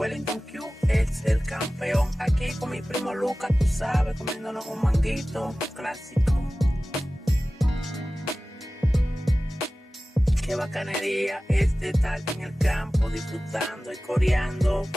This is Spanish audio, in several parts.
Wellington Q es el campeón. Aquí con mi primo Lucas, tú sabes, comiéndonos un manguito clásico. Qué bacanería es de estar en el campo disfrutando y coreando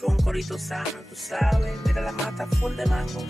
con un corito sano, tú sabes. Mira la mata full de mango.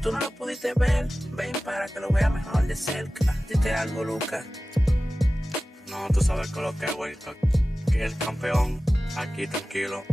Tú no lo pudiste ver, ven para que lo veas mejor de cerca. Dite algo, Lucas. No, tú sabes con lo que es, güey. Que el campeón, aquí tranquilo.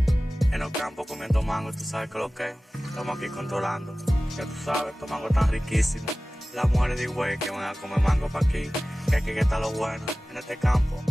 En el campo comiendo mango, tú sabes con lo que es. Estamos aquí controlando. Ya tú sabes, estos mangos tan riquísimos. Las mujeres de güey que van a comer mango para aquí. Que aquí que está lo bueno en este campo.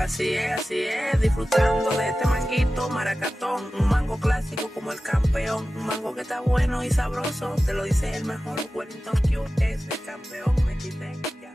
Así es, así es, disfrutando de este manguito maracatón, un mango clásico como el campeón, un mango que está bueno y sabroso, te lo dice el mejor Wellington Q es el campeón, me quité ya.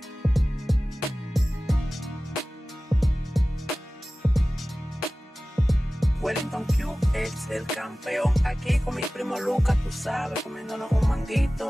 Wellington Q es el campeón, aquí con mi primo Lucas, tú sabes, comiéndonos un manguito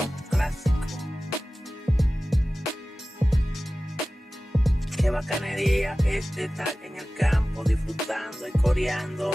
bacanería es de estar en el campo disfrutando y coreando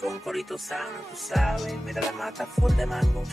con corito sano, tú sabes. Mira la mata full de mango.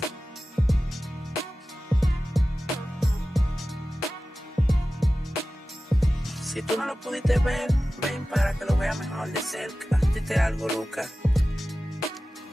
Si tú no lo pudiste ver, ven para que lo veas mejor de cerca. Dite algo, Lucas.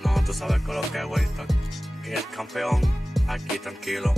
No, tú sabes con lo que es, güey. Que el campeón, aquí tranquilo.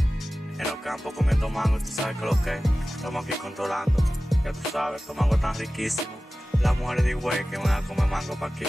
En el campo comiendo mango, tú sabes con lo que es. Estamos aquí controlando. Ya tú sabes, estos mangos tan riquísimos. Las mujeres de güey que van a comer mango para aquí.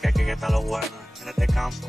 Que aquí que está lo bueno en este campo.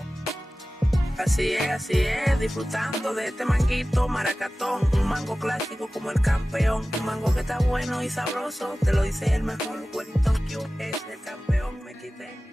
Así es, así es, disfrutando de este manguito maracatón, un mango clásico como el campeón, un mango que está bueno y sabroso, te lo dice el mejor Wellington Q es el campeón, me quité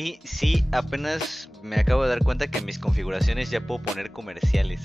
sí, sí, apenas me acabo de dar cuenta que en mis configuraciones ya puedo poner comerciales.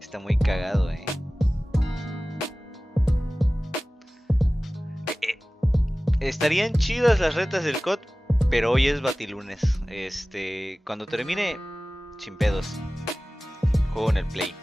Está muy cagado, eh. Eh, Estarían chidas las retas del COD, pero hoy es batilunes. Este, cuando termine, sin pedos. Juego en el Play.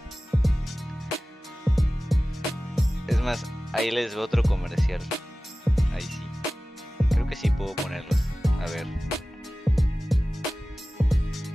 Es más, ahí les veo otro comercial. Ahí sí. Creo que sí puedo ponerlos. A ver.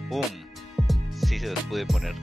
¡Pum! Sí se los pude poner.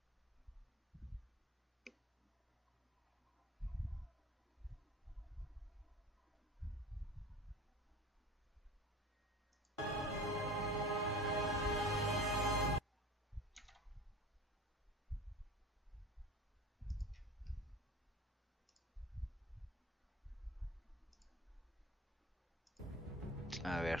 A ver.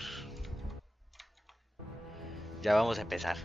Ya vamos a empezar.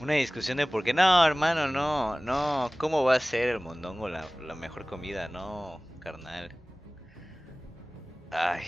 Una discusión de por qué no, hermano, no, no. ¿Cómo va a ser el mondongo la, la mejor comida? No, carnal. Ay,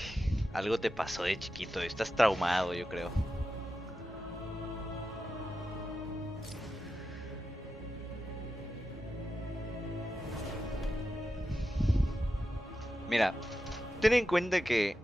algo te pasó de chiquito. Estás traumado, yo creo. Mira, ten en cuenta que.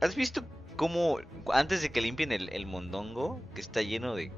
¿Has visto cómo antes de que limpien el, mondongo, que está lleno de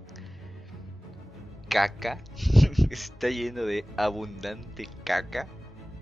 caca, está lleno de abundante caca,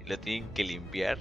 lo tienen que limpiar?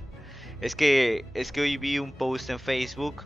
Es que es que hoy vi un post en Facebook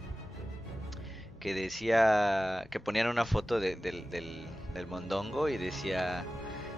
que decía que ponían una foto de- del, del, mondongo y decía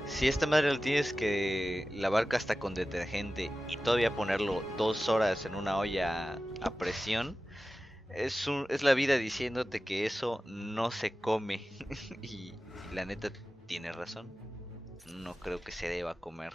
si esta madre lo tienes que lavar hasta con detergente y todavía ponerlo dos horas en una olla a presión, es, un- es la vida diciéndote que eso no se come. y la neta tiene razón. No creo que se deba comer.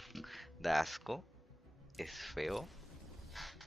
Da asco. Es feo.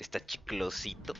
Está chiclosito.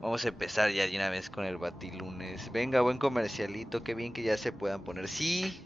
Vamos a empezar ya de una vez con el batilunes. Venga, buen comercialito. Qué bien que ya se puedan poner. Sí.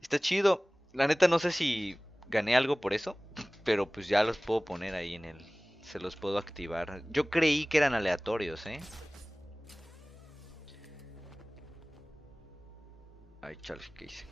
Está chido. La neta no sé si gané algo por eso, pero pues ya los puedo poner ahí en el... Se los puedo activar. Yo creí que eran aleatorios, ¿eh? Ay, chale, ¿qué hice?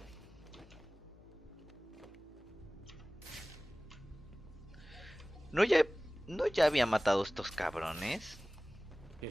No ya, no ya había matado a estos cabrones.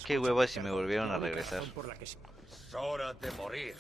Qué huevos si me volvieron a regresar. Es hora de morir.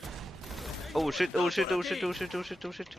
Oh shit, oh shit, oh shit, oh shit, oh shit, oh shit.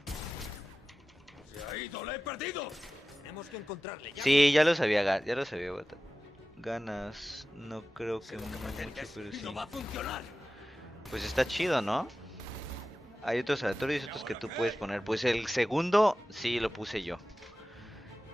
Se ha ido, la he perdido. Tenemos que encontrarle ya. Sí, ya los había, ya los había botado. Ganas, no creo que mucho, pero sí. no va a funcionar. Pues está chido, ¿no? Hay otros aleatorios y otros que tú puedes poner. Pues el segundo, sí, lo puse yo.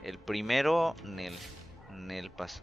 El primero, Nel. Nel Paz.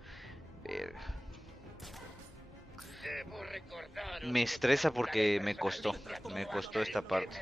Me estresa porque me costó. Me costó esta parte.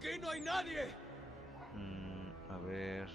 ¡Aquí no hay nadie! Mm, a ver.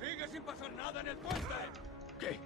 ¡Sigue sin pasar nada en el puente! ¿Qué?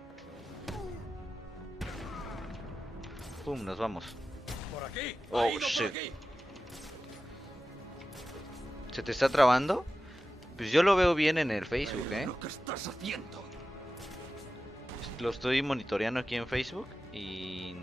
Pum, nos vamos. ¿Por aquí? Oh, ¡Ha ido shit. por aquí! ¿Se te está trabando? Pues yo lo veo bien en el Facebook, ¿eh? lo que estás haciendo? Lo estoy monitoreando aquí en Facebook y,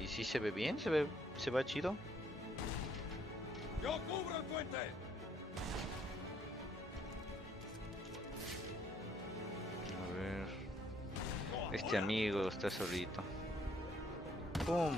y sí se ve bien, se ve, se va chido. ¡Yo cubro el puente! A ver. Este amigo está solito. ¡Pum!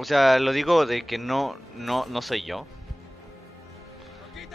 O sea, lo digo de que no, no, no soy yo.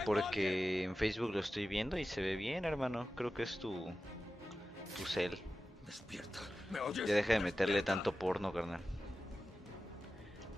Porque en Facebook lo estoy viendo y se ve bien, hermano. Creo que es tu, tu cel. Despierta. ¿Me oyes? Ya deja de meterle Despierta. tanto porno, carnal.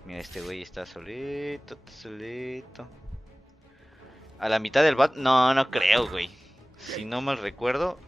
Mira, este güey está solito, está solito. A la mitad del bat. No, no creo, güey. Si no mal recuerdo.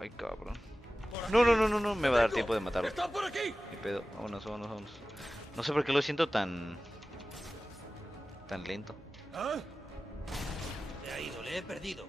Ay, cabrón. No, no, no, no, no. Me va a dar tiempo de matarlo. ¡Está por aquí! Ni pedo. Vámonos, vámonos, vámonos. No sé por qué lo siento tan. tan lento. ¿Ah? Le he perdido.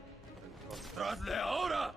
¡Encontradle ahora!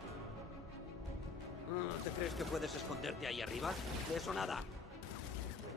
¿Te crees que puedes esconderte ahí arriba? De eso nada.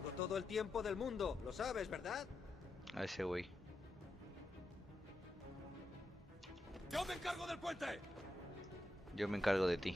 Tengo todo el tiempo del mundo, lo sabes, ¿verdad? A ese güey. ¡Yo me encargo del puente! Yo me encargo de ti.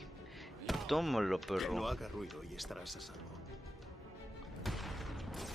Tómalo, Que no perro. haga ruido y estarás a salvo.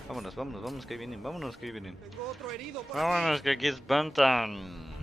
Vámonos, vámonos, vámonos, que ahí vienen. Vámonos, que ahí vienen. Tengo otro herido Vámonos, que aquí espantan.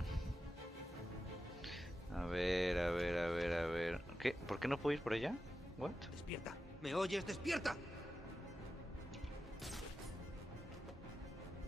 A ver, a ver, a ver, a ver. ¿Qué? ¿Por qué no puedo ir por allá? What? Despierta. ¿Me oyes? ¡Despierta!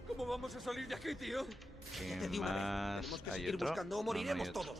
¿Cómo vamos a salir de aquí, tío? ¿Qué Te di una vez. más? Tenemos que ¿Hay seguir otro? buscando o No, no moriremos otro. todos.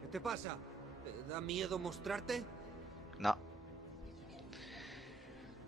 ¿Qué te pasa? ¿Te da miedo mostrarte? No.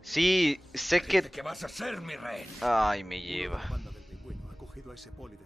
Sí, sé que... que vas a ser mi rehén. Ay, me lleva. la banda del pingüino ha cogido a ese poli.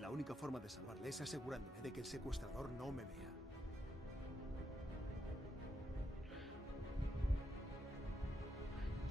La única forma de salvarle es asegurándome de que el secuestrador no me vea.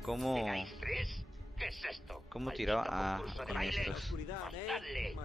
¿Cómo...? tres? ¿Qué es esto? ¿Cómo ¿Maldito tiraba? Ah, concurso de con estos. Oscuridad, ¿eh?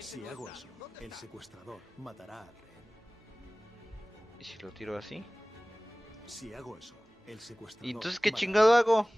Si hago eso, ¿Dónde el está? secuestrador matará al rehén. ¿Y si lo tiro así? Si hago eso, el secuestrador. ¿Y entonces qué matará chingado hago?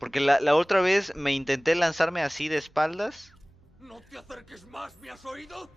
Porque la, la otra vez me intenté lanzarme así de espaldas ¡No te acerques más! ¿Me has oído?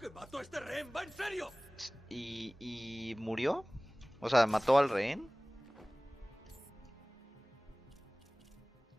¡Que mato a este rehén! ¡Va en serio! y, y murió. O sea, mató al rehén.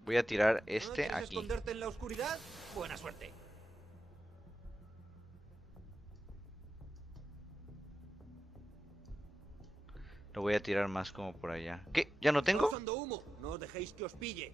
Voy a tirar ¿No este quieres aquí. esconderte en la oscuridad? Buena suerte. Lo voy a tirar más como por allá. ¿Qué? ¿Ya no tengo? No dejéis que os pille.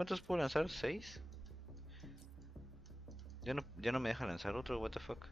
¿Cuántos puedo lanzar? ¿Seis? Ya no, ya no me deja lanzar otro, what the fuck.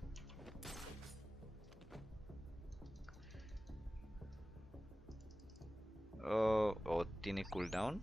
Oh, oh, tiene cooldown.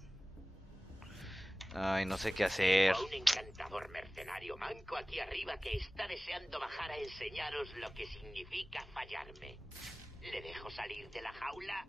Ay, no sé qué hacer. Un encantador mercenario manco aquí arriba que está deseando bajar a enseñaros lo que significa fallarme. ¿Le dejo salir de la jaula?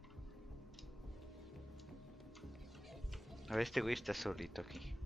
A ver, este güey está solito aquí.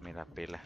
Me la pela.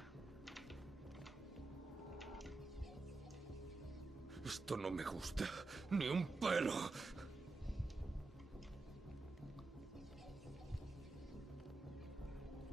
Esto no me gusta. Ni un pelo.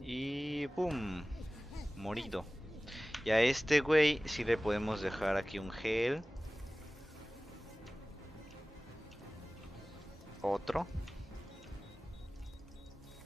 Y ¡pum! Morido. Y a este güey sí le podemos dejar aquí un gel. Otro.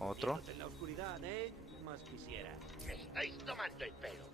Otro. En la oscuridad, ¿eh? Más quisiera. Me estáis tomando el pelo.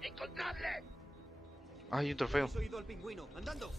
¡Encontradle! Ay, un trofeo. Oído al pingüino, andando.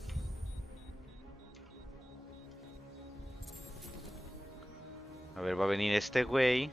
A ver, va a venir este güey.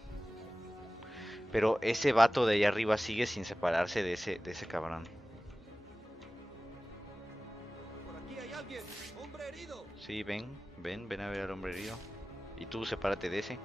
Pero ese vato de allá arriba sigue sin separarse de ese, de ese cabrón. Por aquí hay alguien. Hombre herido. Sí, ven, ven, ven a ver al hombre herido. Y tú sepárate de ese.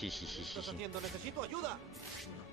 ¿Qué estás Jijijiji. haciendo? Necesito ayuda.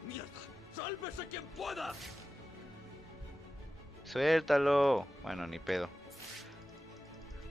¡Mierda! ¡Sálvese quien pueda! Suéltalo. Bueno, ni pedo.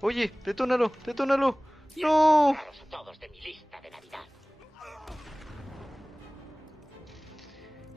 Oye, detónalo, detónalo. No. Todos de mi lista de Navidad.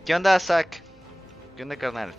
¿Qué onda, Zack? ¿Qué onda, carnal?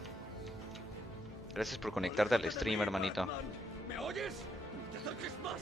Gracias por conectarte al ¡Aléjate de stream, hermanito. ¿Me oyes? ¡No te acerques más!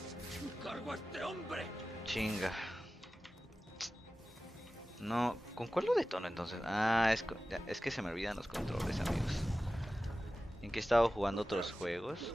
¡Cargo a este hombre! Chinga. No, ¿con cuál lo detono entonces? Ah, es, es que se me olvidan los controles, amigos. ¿En qué he estado jugando otros juegos?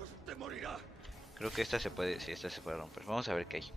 Creo que esta se puede, sí, esta se puede romper. Vamos a ver qué hay.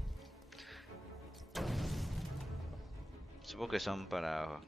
Supongo que son para...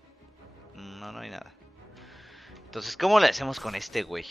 No, no hay nada. Entonces, ¿cómo le hacemos con este güey?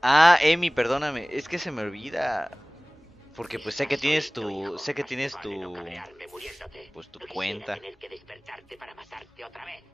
Ah, Emi, perdóname. Es que se me olvida. Porque pues sé que tienes tu... Sé que tienes tu... muriéndote. Pues tu Quisiera cuenta. tener que despertarte para matarte otra vez.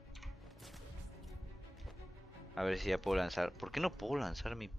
A ver si ya puedo lanzar. ¿Por qué no puedo lanzar mi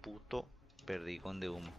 puto perdigón de humo?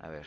A ver.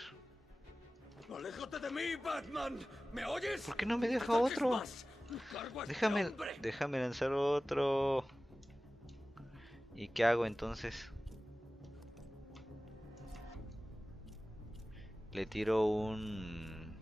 ¡Aléjate de mí, Batman! ¿Me oyes? ¿Por qué no me ¡No te deja otro? este Déjame, déjame lanzar otro. ¿Y qué hago entonces? Le tiro un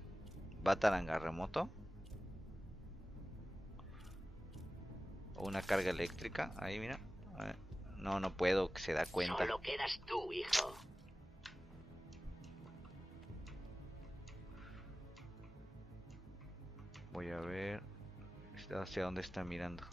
Bataranga remoto. O una carga eléctrica. Ahí, mira. No, no puedo, que se da cuenta. Solo quedas tú, hijo. Voy a ver hacia dónde está mirando.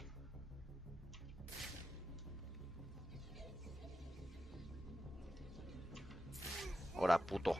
Ahora puto.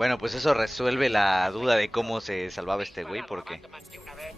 Bueno, pues eso resuelve la duda de cómo se salvaba este güey, porque Batman de una vez.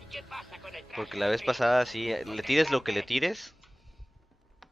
¿Y qué pasa con el traje porque la vez pasada sí, le tires lo que le tires,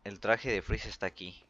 el traje de Freeze está aquí.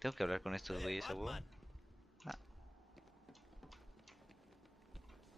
Tengo que hablar con estos güeyes, a. Batman.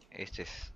Este es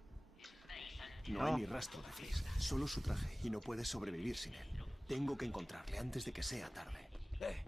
No, No. hay ni rastro de Freeze, solo su traje, y no puedes sobrevivir sin él. Tengo que encontrarle antes de que sea tarde. Eh,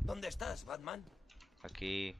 ¿Dónde estás, Batman? aquí.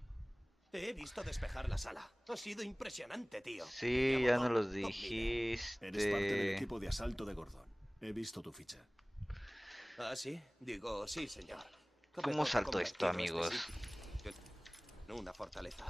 Te he visto despejar la sala. Ha sido impresionante, tío. Sí, ya nos los dijiste. Eres parte del equipo de asalto de Gordon. He visto tu ficha. ¿Ah, sí? Digo, sí, señor. ¿Cómo saltó esto, amigos? este una fortaleza.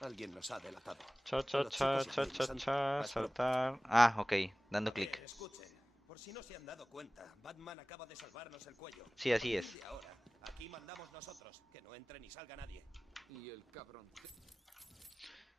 Alguien nos ha delatado. Cha cha cha cha cha cha saltar. Ah, ok, dando Eh, clic. escuche, por si no se han dado cuenta, Batman acaba de salvarnos el cuello. Sí, así es. ahora, aquí mandamos nosotros, que no entre ni salga nadie. Y el cabrón.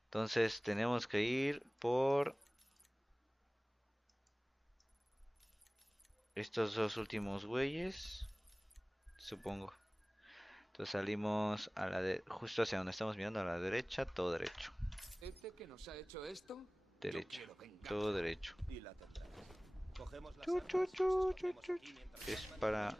Entonces tenemos que ir por estos dos últimos güeyes, supongo. Entonces salimos a la de justo hacia donde estamos mirando a la derecha, todo derecho, ¿Este que nos ha hecho esto? derecho, todo derecho. Chu, chu, chu, Es para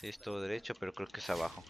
sí es todo derecho, pero creo que es abajo.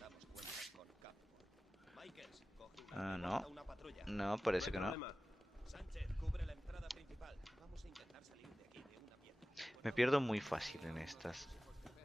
Salir de aquí de una piedra. Me pierdo muy fácil en estas.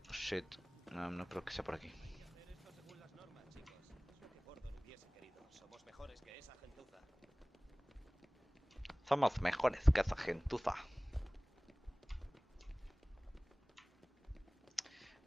Oh, shit. No, no creo que sea por aquí. que que. Somos mejores que esa gentuza.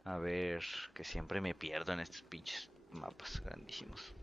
A ver, que siempre me pierdo en estos pinches mapas grandísimos.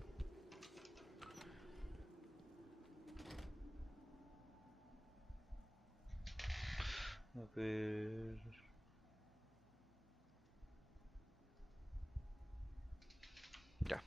Ya.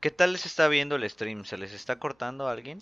¿Qué tal les está viendo el stream? ¿Se les está cortando a alguien?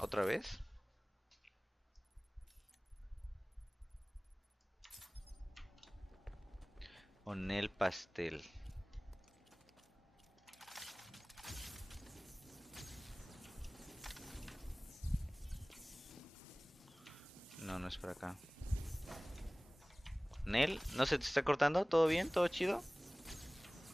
¿Otra vez? Onel pastel. No, no es por acá. Nel, ¿no se te está cortando? ¿Todo bien? ¿Todo chido?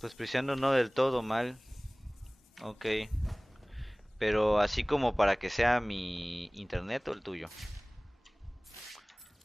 Pues preciando no del todo mal. Ok. Pero así como para que sea mi internet o el tuyo.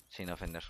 Sin ofender.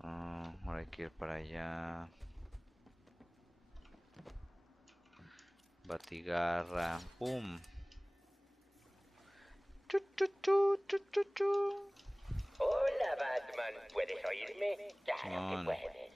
Ah, ahora hay que ir para allá. Batigarra. ¡Pum! Chu, chu, chu, chu, chu, chu. Hola, Batman. ¿Puedes oírme? Claro Simón. que puedes.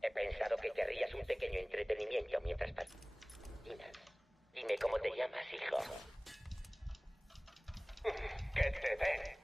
He pensado que querrías un pequeño entretenimiento mientras patinas. Dime cómo te llamas, hijo. ¡Que te den!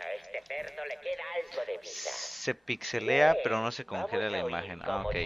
A este cerdo le queda algo de vida. Se pixelea, pero no se congela la imagen. Ah, ok.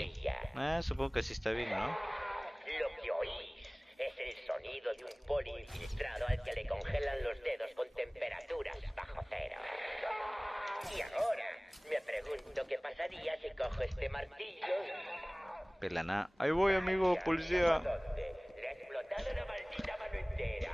Ah, supongo que así está bien, ¿no? Lo que oís es el sonido de un poli infiltrado al que le congelan los dedos con temperaturas bajo cero. Y ahora me pregunto qué pasaría si cojo este martillo. Pelana. Ahí voy, amigo policía.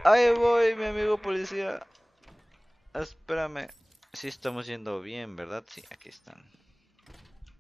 Ahí voy, mi amigo policía. Espérame. Sí estamos yendo bien, ¿verdad? Sí, aquí están.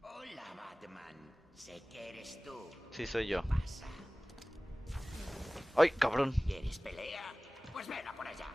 Hola, Batman. Sé que eres tú. Sí, soy yo. Pasa. ¡Ay, cabrón! ¿Quieres pelea? Pues ven a por allá.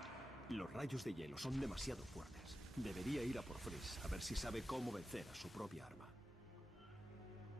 Los rayos de hielo son demasiado fuertes. Debería ir a por Freeze a ver si sabe cómo vencer a su propia arma.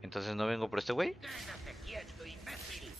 Entonces no vengo por este güey. Quédate quieto, imbécil.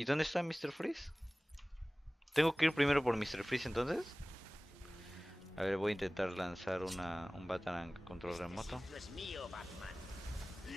¿Y dónde está Mr. Freeze? ¿Tengo que ir primero por Mr. Freeze entonces? A ver, voy a intentar lanzar una, un Batarang control remoto. Es mío, Batman.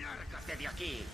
Lárgate de aquí.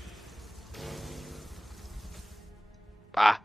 ¡Ah!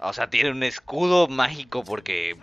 O sea, tiene un escudo mágico porque...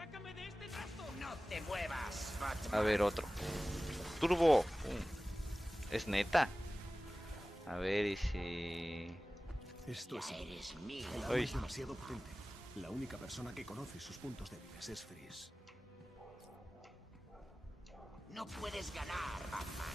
No te muevas, Batman. A ver, otro. Turbo. Pum. Es neta. A ver, y si... Esto es... Eres mío. El es demasiado potente. La única persona que conoce sus puntos débiles es Freeze. No puedes ganar, Batman.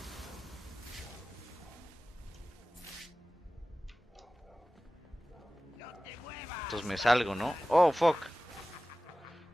No te muevas. Entonces me salgo, ¿no? Oh, fuck.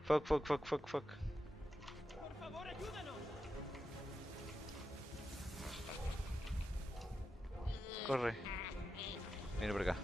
Fuck, fuck, fuck, fuck, fuck. Corre. Mira por acá.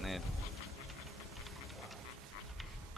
Nel.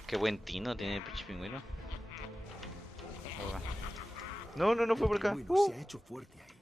Qué buen tino tiene el pinche pingüino. No, no, no fue por acá. Uh. se ha hecho fuerte ahí.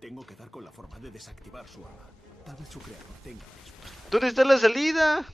Tengo que dar con la forma de desactivar su arma. Tal vez su creador tenga la. ¿Dónde está la salida?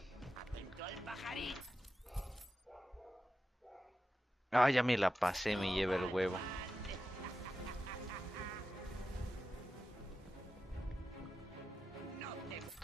Ah, ya me la pasé, me lleva el huevo.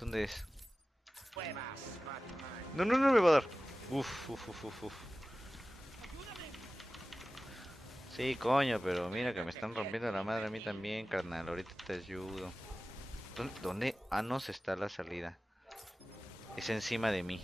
¿Dónde es? Batman. No, no, no me va a dar. Uf, uf, uf, uf, uf. Sí, coño, pero mira que me están rompiendo la madre a mí también, carnal. Ahorita te ayudo. ¿Dónde? dónde? Ah, está la salida. Es encima de mí.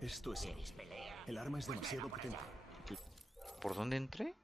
Esto es... El arma es demasiado potente. ¿Por dónde entré?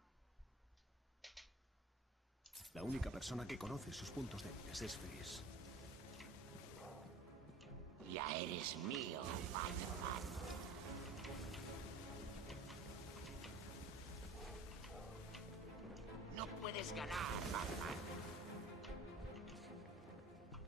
La única persona que conoce sus puntos débiles es Freeze. Mío, Batman. No puedes ganar, Batman.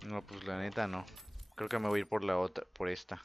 No, pues la neta no. Creo que me voy a ir por la otra, por esta.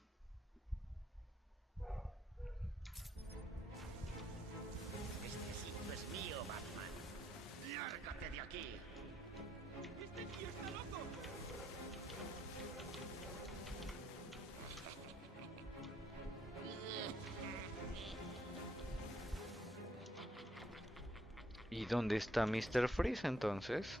Está Mr. Freeze entonces?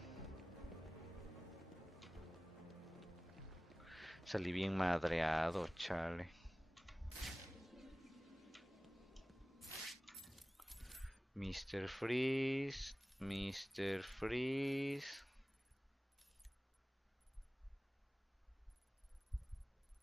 Salí bien madreado, chale. Mr. Freeze, Mr. Freeze.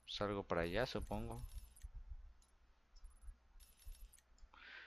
Salgo para allá, supongo.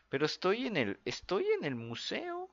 Pero estoy en el estoy en el museo.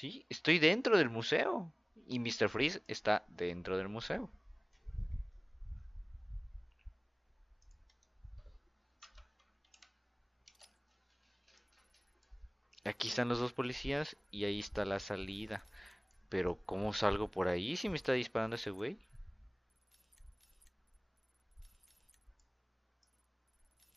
Sí, estoy dentro del museo y Mr. Freeze está dentro del museo. Aquí están los dos policías y ahí está la salida. Pero ¿cómo salgo por ahí si me está disparando ese güey?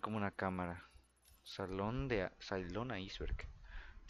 Como una cámara. Salón de... Salón a iceberg.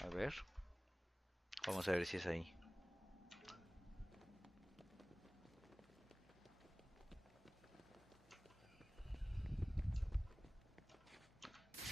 A ver. Vamos a ver si es ahí.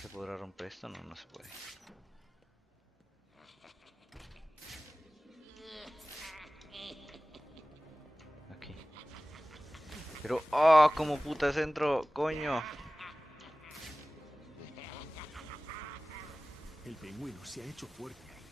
¿Se podrá romper esto? No, no se puede. Aquí. Pero, oh, como puta centro, coño. Pingüino se ha hecho fuerte ahí.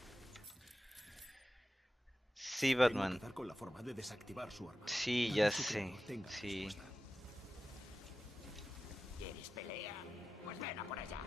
Sí, Batman. con la forma de desactivar su arma. Sí, Tal ya sé. Sí. respuesta. ¿Quieres pelea? Pues ven a por allá.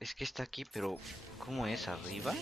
Es que está aquí, pero ¿cómo es? ¿Arriba?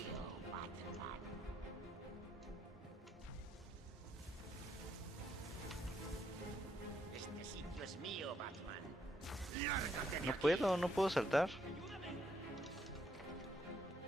No puedo, no puedo saltar.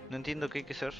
No entiendo qué hay que hacer.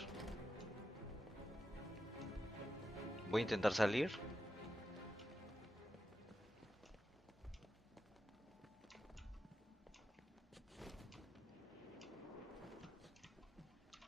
Voy a intentar salir.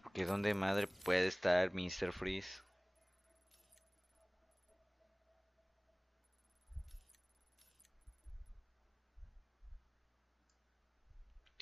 Porque ¿dónde madre puede estar Mr. Freeze?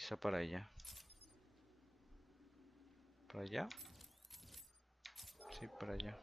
Quizá para allá. ¿Para allá? Sí, para allá.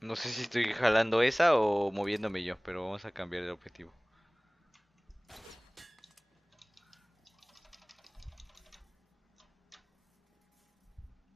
No sé si estoy jalando esa o moviéndome yo, pero vamos a cambiar el objetivo.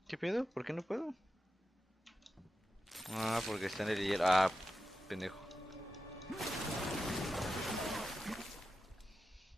¿Qué pedo? ¿Por qué no puedo? Ah, porque está en el hielo. Ah, pendejo.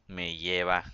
Me lleva.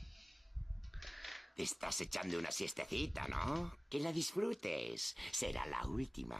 Te estás echando una siestecita, ¿no? Que la disfrutes. Será la última.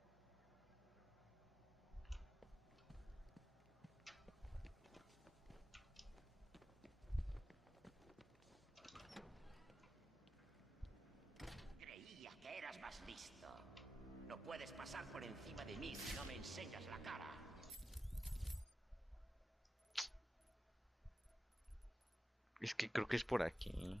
Es que creo que es por aquí.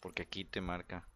Porque aquí te marca.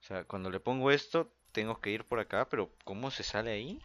O sea, cuando le pongo esto, tengo que ir por acá, pero ¿cómo se sale ahí?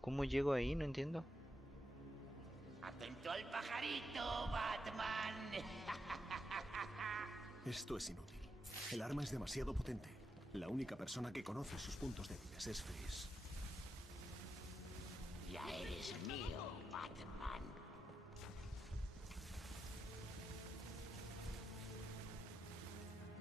¿Cómo llego ahí? No entiendo. Atento al pajarito, Batman. Esto es inútil. El arma es demasiado potente. La única persona que conoce sus puntos débiles es Freeze. Eres mío, Batman.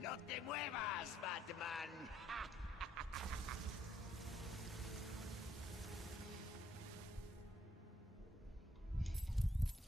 No te muevas, Batman.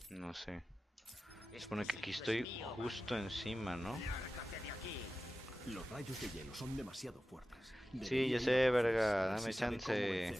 No sé. Se supone que aquí estoy justo encima, ¿no? Los rayos de hielo son demasiado fuertes. Sí, ya sé, verga, dame chance.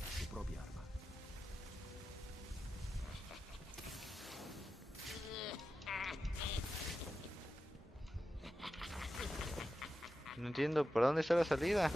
No entiendo, ¿por dónde está la salida?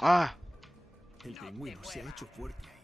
¡Ah! El pingüino se ha hecho fuerte ahí.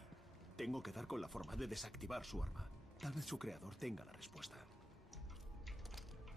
Tengo que dar con la forma de desactivar su arma. Tal vez su creador tenga la respuesta.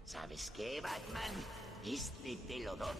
¿Sabes qué, Batman? Este te lo doy.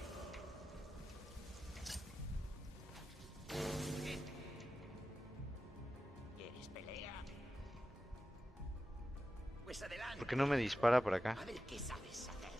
¿Por qué no me dispara por acá? A ver qué sabes hacer.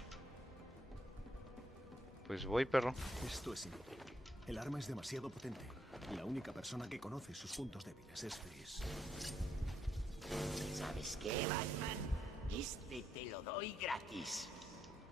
Pues voy, perro. Esto es inútil. El arma es demasiado potente. La única persona que conoce sus puntos débiles es Freeze. ¿Sabes qué, Batman? Este te lo doy gratis.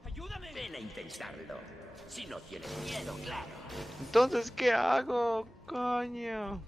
¡Ayúdame! Ven a intentarlo. Si no tienes miedo, claro. Entonces, ¿qué hago? Coño.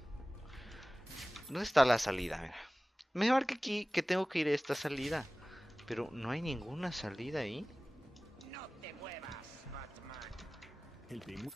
¿Dónde está la salida? Mira. Me marca aquí que tengo que ir a esta salida. Pero no hay ninguna salida ahí. No te muevas, Batman.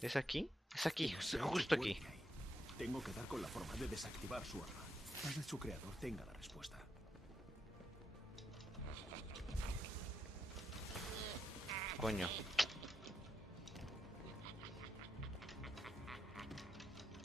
¿Es aquí? Es aquí, justo aquí. Tengo que dar con la forma de desactivar su arma. Tal vez su creador tenga la respuesta. Coño.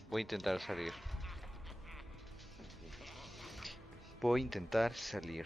Voy a intentar salir. Voy a intentar salir.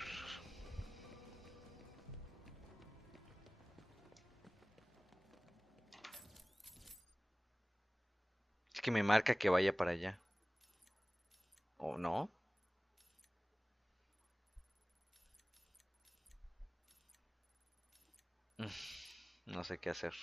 Es que me marca que vaya para allá. ¿O no? No sé qué hacer.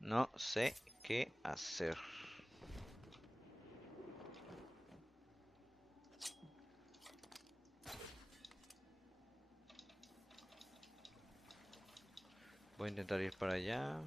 No sé qué hacer. Voy a intentar ir para allá.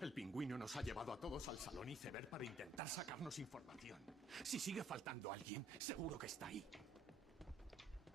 El pingüino nos ha llevado a todos al salón iceberg para intentar sacarnos información. Si sigue faltando alguien, seguro que está ahí.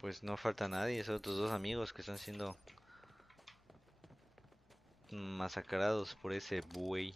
Pues no falta nadie, son tus dos amigos que están siendo masacrados por ese buey.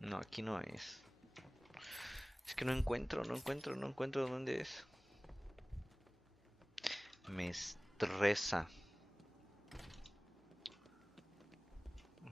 No, aquí no es. Es que no encuentro, no encuentro, no encuentro dónde es. Me estresa.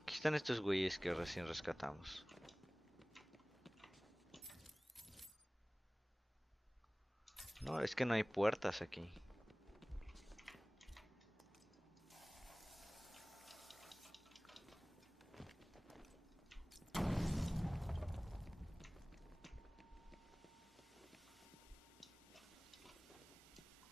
Aquí están estos güeyes que recién rescatamos. No, es que no hay puertas aquí.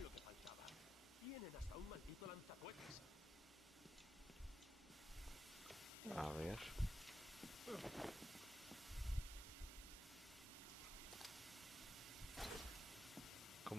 Lo que faltaba. Tienen hasta un maldito lanzacohetes. A ver.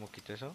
¿Cómo quito eso?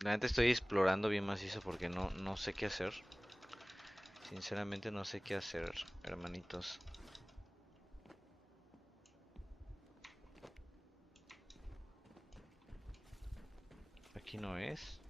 La neta estoy explorando bien macizo porque no, no sé qué hacer. Sinceramente no sé qué hacer, hermanitos. Aquí no es.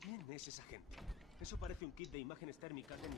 ¿Quién es esa gente? Eso parece un kit de imágenes térmicas de mi...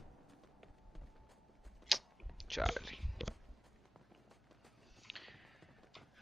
Chale.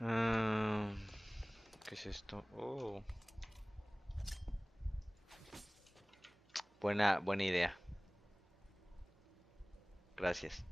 Ah, ¿Qué es esto? Oh. Buena, buena idea. Gracias.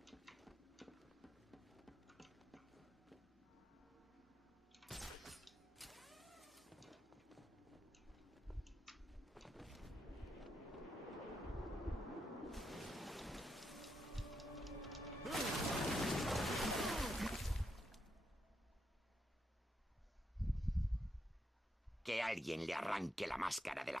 que alguien le arranque la máscara de la...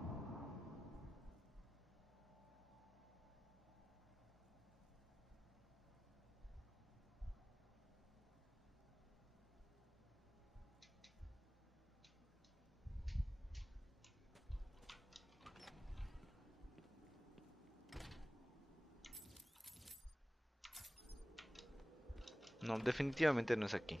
No, definitivamente no es aquí.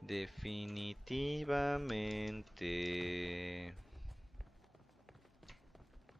Definitivamente.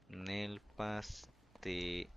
En el pastel.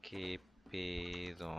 ¿Qué pedo?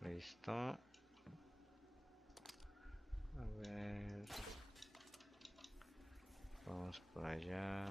Listo. Vamos por allá.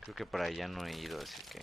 Creo que para allá no he ido, así que...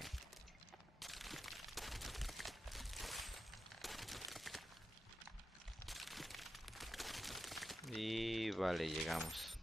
Y vale, llegamos.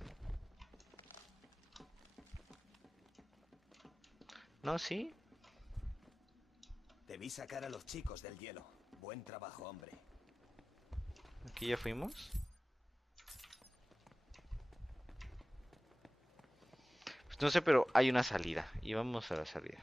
No, sí. Debí sacar a los chicos del hielo. Buen trabajo, hombre. Aquí ya fuimos. Pues no sé, pero hay una salida. Y vamos a la salida.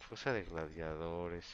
Fuerza de gladiadores.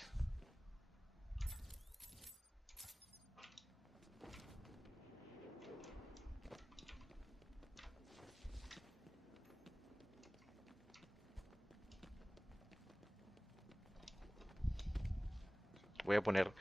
Voy a poner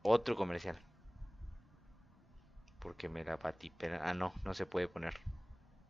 otro comercial. Porque me la batí. Ah, no, no se puede poner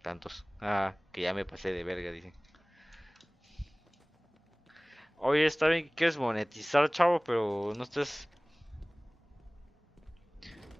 tantos. Ah, que ya me pasé de verga, dice. Oye, está bien que quieres monetizar, chavo, pero no estés...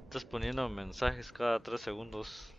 Estás poniendo mensajes cada tres segundos.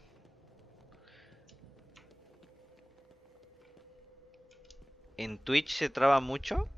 ¿En Twitch se traba mucho?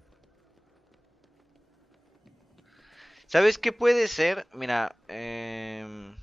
¿Sabes qué puede ser? Mira, eh...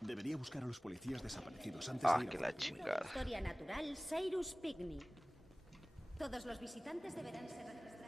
Debería buscar a los policías desaparecidos antes Ah, de ir a que la Halloween. chingada. Historia natural Cyrus Picnic. Todos los visitantes deberán ser registrados.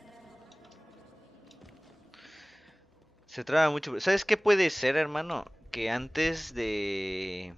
Se traba mucho. ¿Sabes qué puede ser, hermano? Que antes de...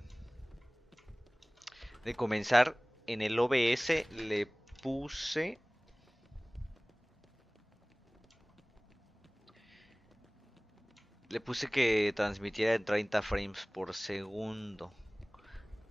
De comenzar, en el OBS le puse... Le puse que transmitiera en 30 frames por segundo.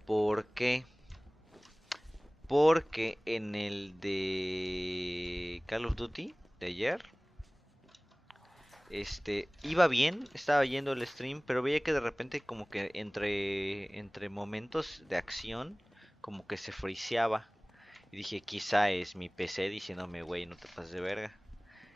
¿Por qué? Porque en el de Call of Duty de ayer este iba bien, estaba yendo el stream, pero veía que de repente como que entre entre momentos de acción como que se friseaba y dije, quizá es mi PC diciéndome, güey, no te pases de verga.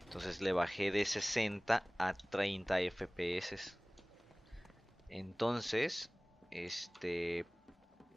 Entonces le bajé de 60 a 30 FPS. Entonces, este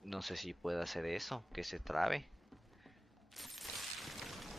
no sé si puedo hacer eso, que se trabe.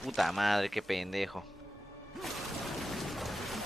Puta madre, qué pendejo.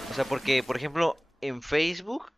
O sea, porque, por ejemplo, en Facebook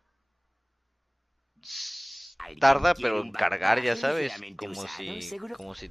s- ¿Alguien tarda, pero en cargar, ya sabes, como si, como si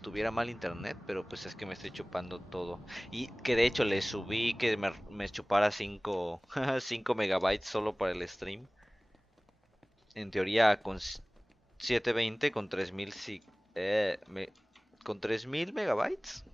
tuviera mal internet, pero pues es que me estoy chupando todo. Y que de hecho le subí que me, me chupara 5 5 megabytes solo para el stream. En teoría con s- 720 con 3000 si- eh, me- con 3000 megabytes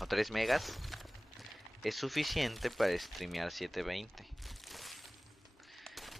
o 3 megas es suficiente para streamear 720.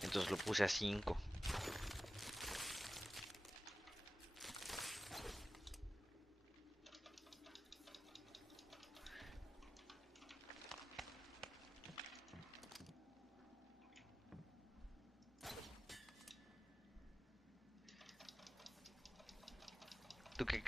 Entonces lo puse a 5.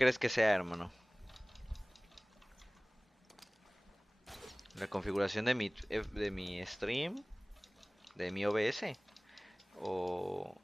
Crees que sea, hermano? La configuración de mi de mi stream, de mi OBS o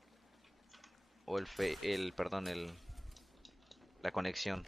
o el fe- el perdón, el La conexión.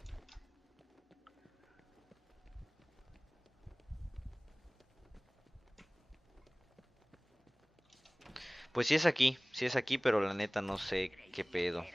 Pues sí es aquí, sí es aquí, pero la neta no sé qué pedo.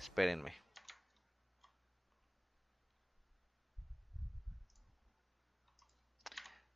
Espérenme.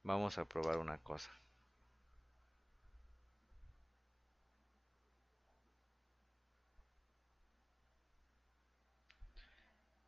Vamos a probar una cosa.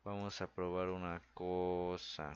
Vamos a probar una cosa.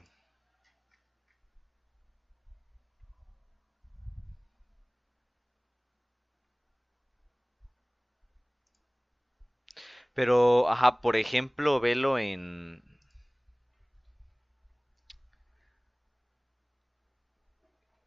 Pero, ajá, por ejemplo, velo en...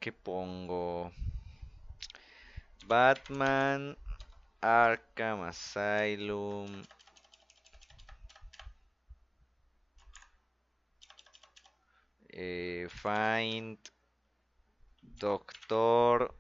¿Qué pongo? Batman, Arkham Asylum. Eh, find Doctor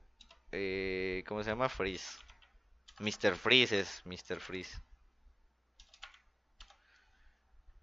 eh, ¿cómo se llama? Freeze Mr. Freeze es Mr. Freeze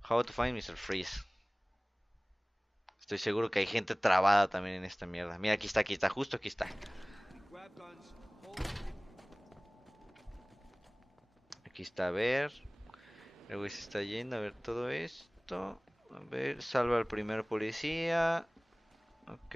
How to find Mr. Freeze Estoy seguro que hay gente trabada también en esta mierda Mira, aquí está, aquí está, justo aquí está Aquí está, a ver Luego se está yendo, a ver todo esto a ver, salva al primer policía. Ok.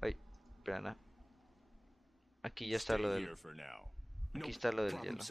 Ay, espera. Aquí ya está lo del... Aquí está lo del hielo.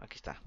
Aquí está.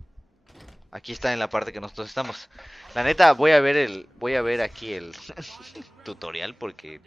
Aquí está en la parte que nosotros estamos. La neta, voy a ver el... Voy a ver aquí el tutorial porque...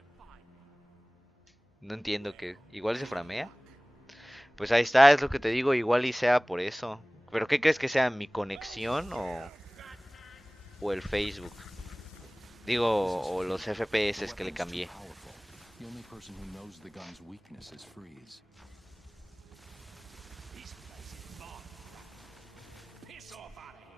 No entiendo que... Igual se framea. Pues ahí está, es lo que te digo. Igual y sea por eso. ¿Pero qué crees que sea? ¿Mi conexión o...? o el Facebook. Digo, o los FPS que le cambié.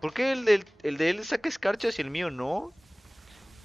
¿Por qué el, del, el de él saca escarchas y el mío no?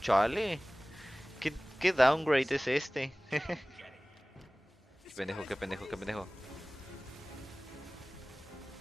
Chale. ¿Qué, qué downgrade es este? qué pendejo, qué pendejo, qué pendejo.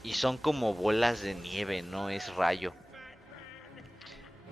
Y son como bolas de nieve, no es rayo.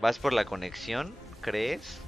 ¿Vas por la conexión? ¿Crees?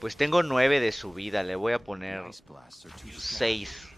Pues tengo 9 de subida, le voy a poner 6.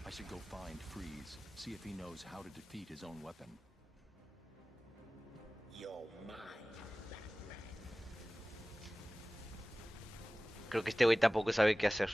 Creo que este güey tampoco sabe qué hacer.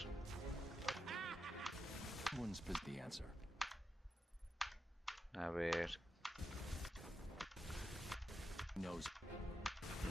A ver.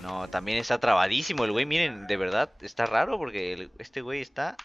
No, también está trabadísimo el güey. Miren, de verdad, está raro porque este güey está...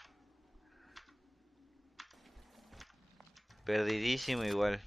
Perdidísimo igual.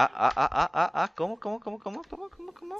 Ah, ah, ah, ah, ah, ah, ¿cómo, cómo, cómo, cómo, cómo, cómo, cómo?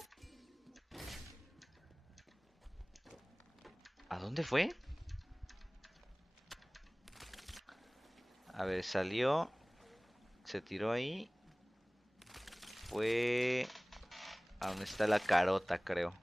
¿A dónde fue? A ver, salió. Se tiró ahí fue a donde está la carota, creo.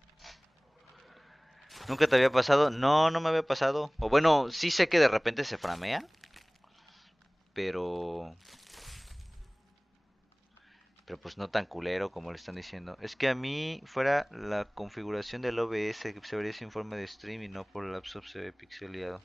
¿Nunca te había pasado? No, no me había pasado. O bueno, sí sé que de repente se framea. Pero... Pero pues no tan culero como le están diciendo. Es que a mí fuera la configuración del OBS se vería ese informe de stream y no por el laptop se ve pixeleado.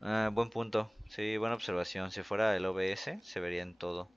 Ah, buen punto. Sí, buena observación. Si fuera el OBS se vería en todo.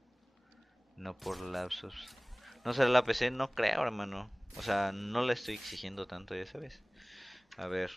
No por lapsos. ¿No será la PC? No creo, hermano. O sea, no le estoy exigiendo tanto, ya sabes. A ver.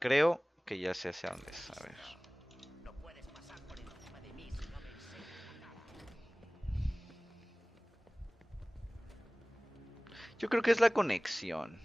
Creo que ya sé hacia dónde. A ver. Yo creo que es la conexión.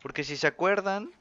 Porque si se acuerdan...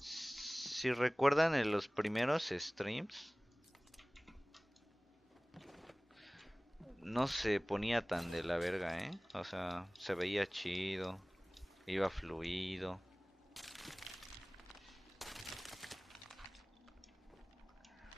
Si recuerdan en los primeros streams... No se ponía tan de la verga, ¿eh? O sea, se veía chido. Iba fluido.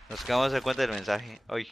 Nos acabamos de cuenta del mensaje. Hoy.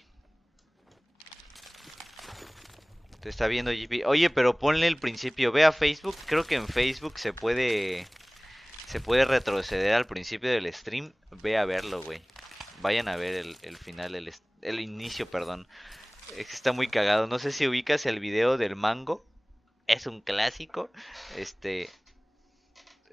Te está viendo GP. Oye, pero ponle el principio. Ve a Facebook. Creo que en Facebook se puede. Se puede retroceder al principio del stream. Ve a verlo, güey. Vayan a ver el, final, el, el inicio, perdón. Es que está muy cagado. No sé si ubicas el video del mango. Es un clásico. Este.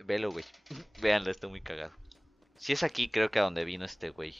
Velo, güey. Véanlo, está muy cagado. Si es aquí, creo que a donde vino este güey.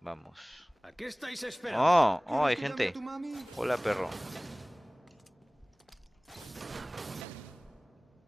Vamos. ¿A qué estáis esperando? Oh, oh, hay ¿Quieres que llame gente. Hola, perro.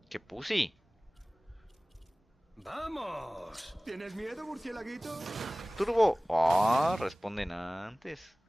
¿Qué pussy? ¡Vamos! ¿Tienes miedo, murcielaguito? Turbo. Ah, responden antes.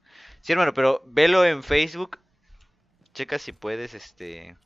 Sí, hermano, pero velo en Facebook. Checa si puedes, este.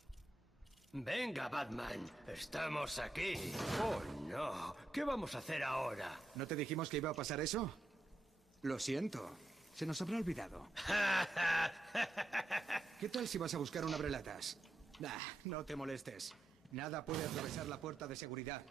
Venga, Batman. Estamos aquí. Oh, no. ¿Qué vamos a hacer ahora? ¿No te dijimos que iba a pasar eso? Lo siento. Se nos habrá olvidado. ¿Qué tal si vas a buscar un abrelatas? Nah, no te molestes. Nada puede atravesar la puerta de seguridad.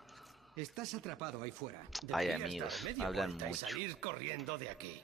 Estás atrapado ahí fuera. Ay, amigos, hablan mucho. salir corriendo de aquí.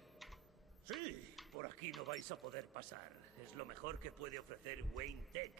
Sí, por aquí no vais a poder pasar. Es lo mejor que puede ofrecer Wayne Tech.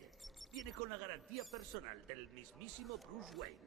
Viene con la garantía personal del mismísimo Bruce Wayne.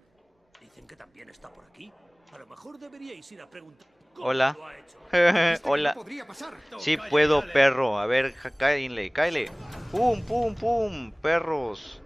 Dicen que también está por aquí. A lo mejor deberíais ir a preguntar. ¿Cómo Hola. Hola. Podría pasar. Sí puedo, perro. A ver, cáele, cáele. Pum, pum, pum, perros.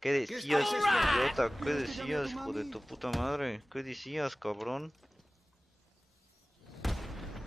¿Qué decías, idiota? ¿Qué decías, hijo de tu puta madre? ¿Qué decías, cabrón?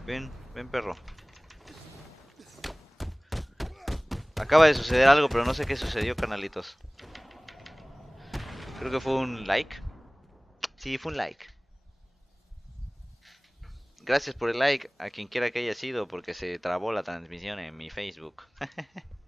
Ven, ven, perro. Acaba de suceder algo, pero no sé qué sucedió, canalitos. Creo que fue un like. Sí, fue un like. Gracias por el like a quien quiera que haya sido porque se trabó la transmisión en mi Facebook.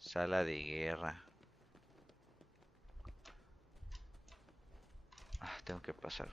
Sala de guerra. Tengo que pasar.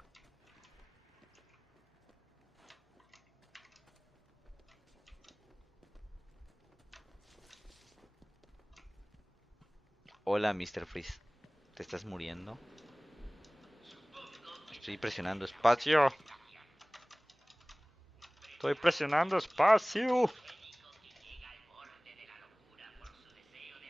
Hola, Mr. Freeze. ¿Te estás muriendo? Estoy presionando espacio. Estoy presionando espacio.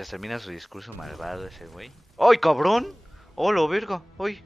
Mientras termina su discurso malvado ese güey. ¡Ay, cabrón! ¡Hola, verga! ¡Ay!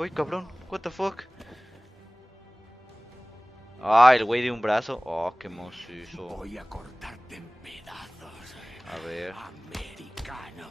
¡Ay, cabrón! ¿What the fuck? Ah, el güey de un brazo. Oh, qué macizo. Voy a cortarte en pedazos. A ver. Americano.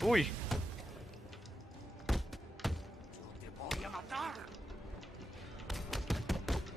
¡Uy!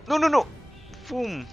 ¡No, no, no! ¡Fum!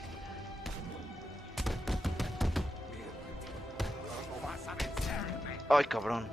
¡Ay, cabrón!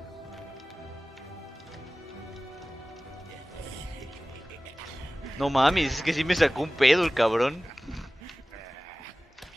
No mames, es que sí me sacó un pedo el cabrón.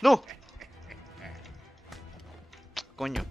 ¡No! Coño.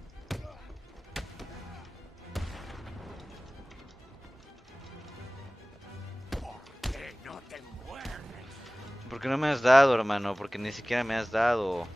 ¿Por qué no me has dado, hermano? Porque ni siquiera me has dado.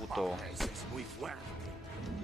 Puto. Muy fuerte.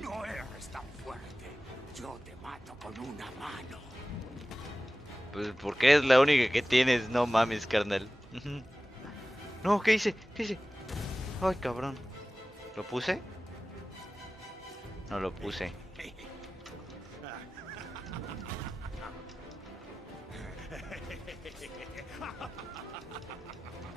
No eres tan fuerte. Yo te mato con una mano. Pues porque es la única que tienes, no mames, carnal. No, ¿qué hice? ¿Qué hice? Ay, cabrón. ¿Lo puse? No lo puse.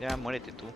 Ya, muérete tú.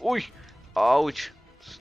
Uy, ouch.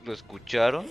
¿Lo escucharon?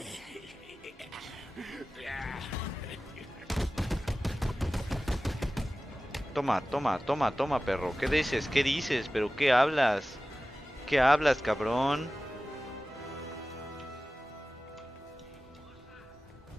Toma, toma, toma, toma, perro. ¿Qué dices? ¿Qué dices? ¿Pero qué hablas? ¿Qué hablas, cabrón?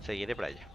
Seguiré para.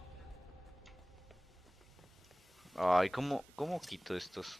Ay, ¿cómo, cómo quito estos?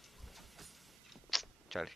Chale.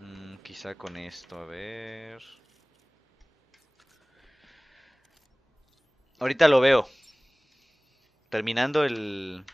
Mm, quizá con esto, a ver. Ahorita lo veo. Terminando el...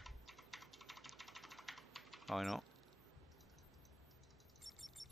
Ay, no.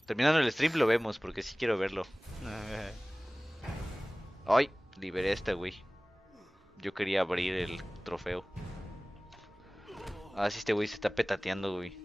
Terminando el stream lo vemos, porque sí quiero verlo. Ay, liberé a este güey. Yo quería abrir el trofeo. Ah, sí, este güey se está petateando, güey.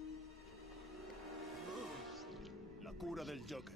La cura del Joker.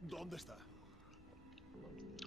¿Dónde está?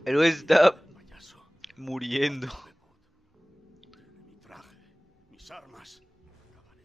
Pero está muriendo. Mi traje, mis armas.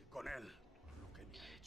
Con él.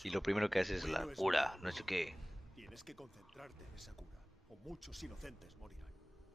Y lo primero que hace es la cura, no sé qué. Tienes que concentrarte en esa cura, o muchos inocentes morirán.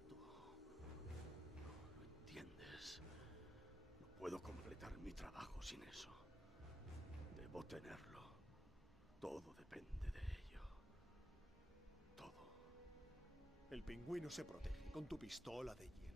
Tú no entiendes. No puedo completar mi trabajo sin eso. Tenerlo. Todo depende de ello. Todo. El pingüino se protege con tu pistola de hielo.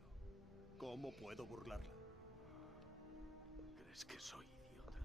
¿Cómo puedo burlarla? ¿Crees que soy idiota?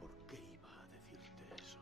¿Por qué iba a decirte eso?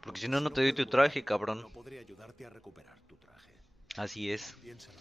Porque si no, no te doy tu traje, cabrón. No podré ayudarte a recuperar tu traje. Así es. Piénsalo.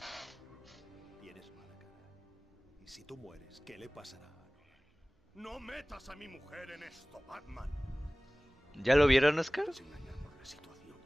Tienes mala cara. Y si tú mueres, ¿qué le pasará? No metas a mi mujer en esto, Batman. ¿Ya lo vieron, Oscar? Sin engañar por la situación.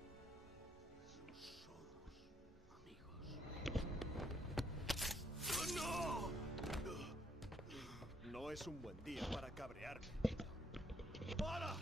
No somos amigos. ¡No! No es un buen día para cabrearme. ¡Para!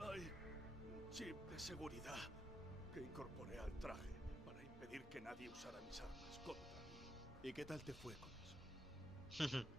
Hay un chip de seguridad que incorporé al traje para impedir que nadie usara mis armas contra mí. ¿Y qué tal te fue con eso?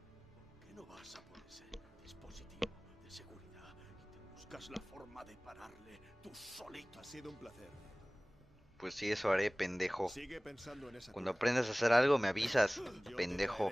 ¿Por qué no vas a por ese dispositivo de seguridad y te buscas la forma de pararle tú solito? Ha sido un placer. Pues sí, eso haré, pendejo. Sigue pensando en esa Cuando aprendas a hacer algo, me avisas, pendejo.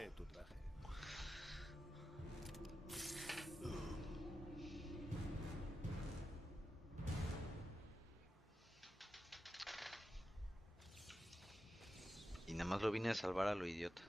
Y nada más lo vine a salvar a lo idiota.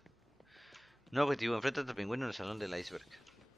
Nuevo objetivo, enfréntate al pingüino en el salón del iceberg.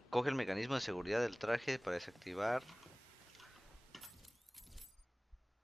Coge el mecanismo de seguridad del traje para desactivar.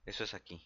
Eso es aquí.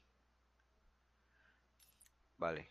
Vale.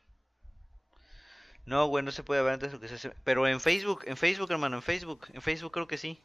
No, güey, no se puede ver antes de lo que se hace. Pero en Facebook, en Facebook, hermano, en Facebook. En Facebook creo que sí.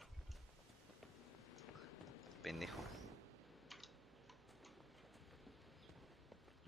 Pendejo.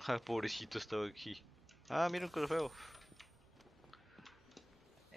Ah, pobrecito estaba aquí. Ah, mira un trofeo.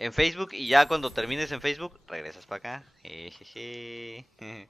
En Facebook y ya cuando termines en Facebook, regresas para acá. Jejeje.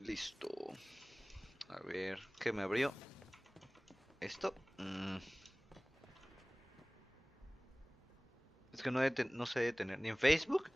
Listo. A ver, ¿qué me abrió? ¿Esto? Mm. Es que no, no sé detener. ¿Ni en Facebook?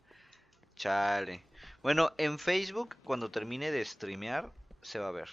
Chale. Bueno, en Facebook, cuando termine de streamear, se va a ver.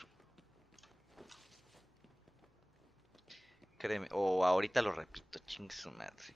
Créeme. O ahorita lo repito, ching su madre.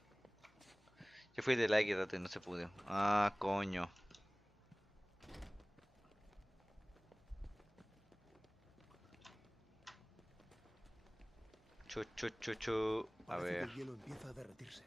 Yo fui de like y no se pudo. Ah, coño. Chu, chu, chu, chu. A Parece ver. el hielo empieza a derretirse.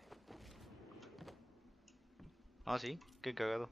Ah, sí, qué cagado.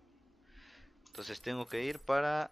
Entonces tengo que ir para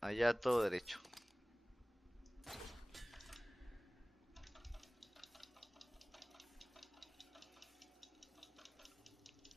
allá todo derecho.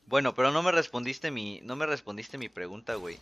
Bueno, pero no me respondiste mi, no me respondiste mi pregunta, güey.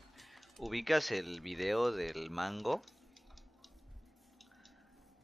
¿Ubicas el video del mango?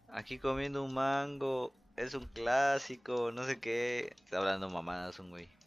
Aquí comiendo un mango, es un clásico, no sé qué. Está hablando mamadas un güey.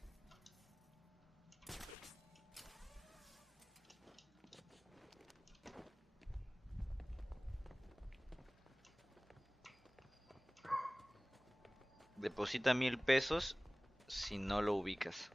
Deposita mil pesos si no lo ubicas.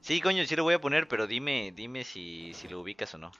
Sí, coño, sí lo voy a poner, pero dime, dime si, si lo ubicas o no.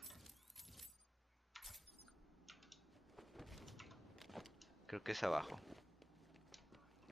Creo que es abajo.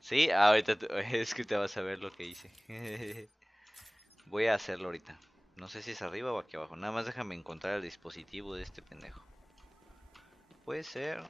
¿Sí? Ah, ahorita es que te vas a ver lo que hice. Voy a hacerlo ahorita. No sé si es arriba o aquí abajo. Nada más déjame encontrar el dispositivo de este pendejo. Puede ser.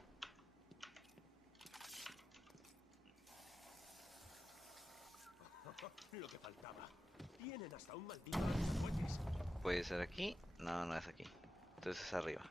Lo que faltaba. Tienen hasta un maldito. Puede ser aquí. No, no es aquí. Entonces es arriba.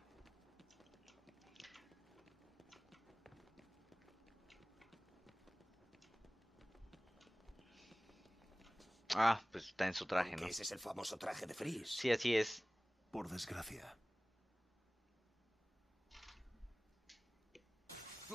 Ah, pues está en su traje, ¿no? Ese es el famoso traje de Freeze. Sí, así es. Por desgracia.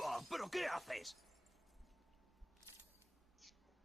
Ah, ¿Pero qué haces?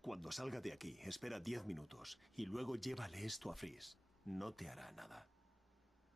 Cuando salga de aquí, espera 10 minutos y luego llévale esto a Freeze. No te hará nada.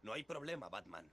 No hay problema, Batman.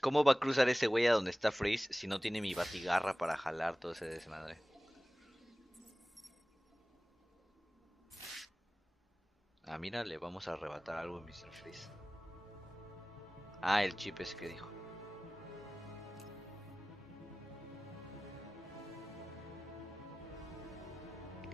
¿Cómo va a cruzar ese güey a donde está Freeze si no tiene mi batigarra para jalar todo ese desmadre? Ah, mira, le vamos a arrebatar algo a Mr. Freeze. Ah, el chip ese que dijo.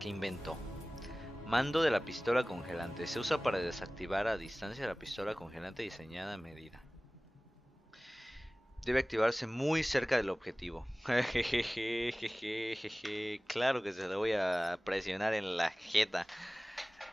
¿Qué inventó? Mando de la pistola congelante. Se usa para desactivar a distancia la pistola congelante diseñada a medida. Debe activarse muy cerca del objetivo. claro que se lo voy a presionar en la jeta.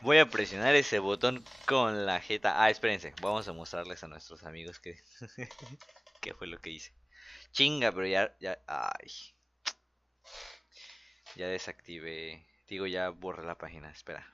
Voy a presionar ese botón con la jeta. Ah, espérense. Vamos a mostrarles a nuestros amigos que... qué fue lo que hice. Chinga, pero ya... ya ay. Ya desactivé... Digo, ya borré la página. Espera.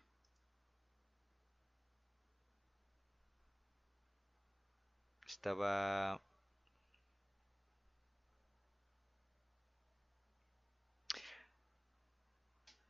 Estaba...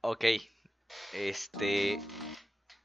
Ok. Este...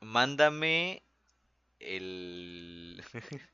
Mándame el...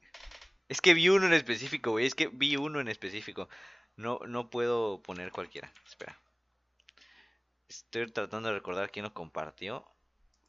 es que vi uno en específico, güey. Es que vi uno en específico. No, no puedo poner cualquiera. Espera. Estoy tratando de recordar quién lo compartió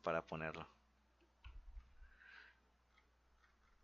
para ponerlo.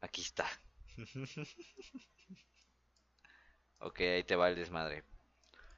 Aquí está. ok, ahí te va el desmadre.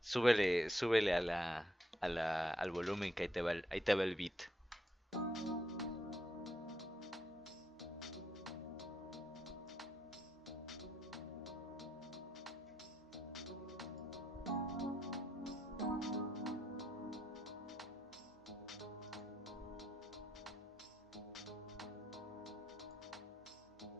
Súbele, súbele a la, a la, al volumen que ahí te va el, ahí te va el beat.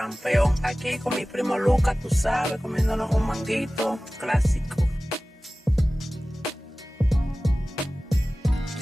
Campeón. Aquí con mi primo Lucas, tú sabes, comiéndonos un manguito clásico.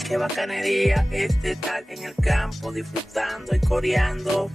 Qué bacanería es de estar en el campo disfrutando y coreando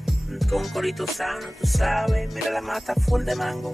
con un corito sano, tú sabes. Mira la mata full de mango.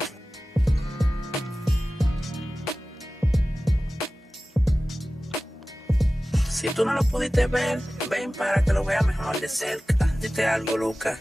Si tú no lo pudiste ver, ven para que lo veas mejor de cerca. Dite algo, Lucas.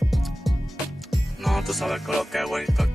Tú sabes que lo que Wellington.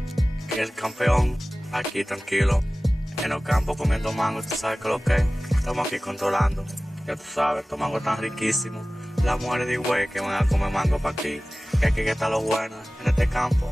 Que el campeón, aquí tranquilo. En el campo comiendo mango, tú sabes que lo que es. Estamos aquí controlando. Ya tú sabes, estos mangos están riquísimos. Las mujeres de güey que van a comer mango para aquí. Que aquí que está lo bueno en este campo.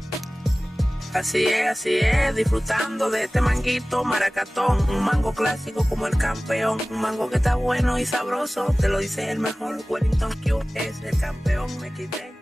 Así es, así es, disfrutando de este manguito maracatón, un mango clásico como el campeón, un mango que está bueno y sabroso, te lo dice el mejor, Wellington Q es el campeón, me quité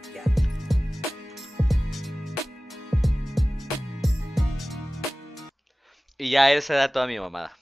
Y ya esa era toda mi mamada.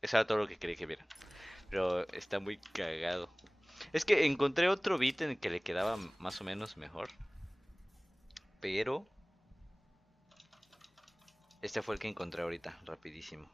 Eso era todo lo que quería que vieran. Pero está muy cagado. Es que encontré otro beat en el que le quedaba más o menos mejor. Pero... Este fue el que encontré ahorita, rapidísimo.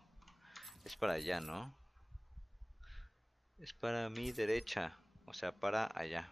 Es para allá, ¿no? Es para mi derecha. O sea, para allá.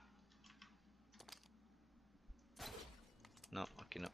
No, aquí no.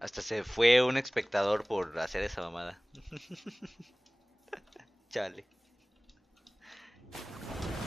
Hasta se fue un espectador por hacer esa mamada. Chale.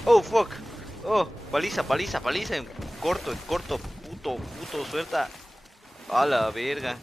Oh, fuck. Oh, paliza, paliza, paliza. En corto, en corto. Puto, puto, suelta. A la verga.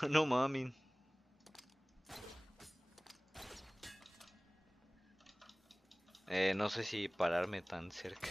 no mami. Eh, no sé si pararme tan cerca.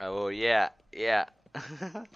Oh, yeah, yeah.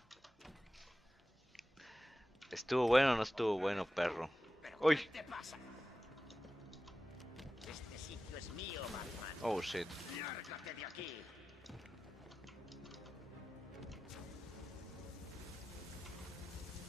¿Estuvo bueno o no estuvo bueno, perro? ¡Uy! Este sitio es mío. Oh, shit.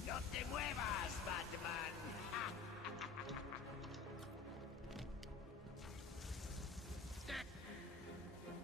No te muevas,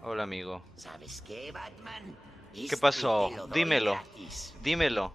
Hola, amigo. ¿Sabes qué, Batman? ¿Qué Este pasó? Dímelo. Dímelo.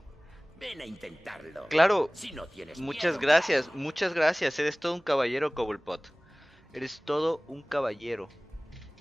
Ven a intentarlo. Claro. Si no tienes Muchas miedo, gracias, muchas gracias. Eres todo un caballero, Cobblepot. Eres todo un caballero.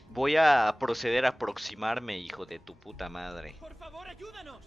Voy a proceder a aproximarme, hijo de tu puta madre. Por favor, ayúdanos.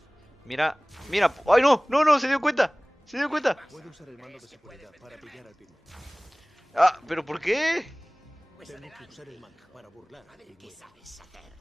Mira, mira. ¡Ay, no! ¡No, no! ¡Se dio cuenta! ¡Se dio cuenta! Puedo usar el mando de seguridad para pillar a Tim. ¡Ah! ¿Pero por qué? Pues Tengo que adelante, usar el mando para burlar A ver qué sabes hacer.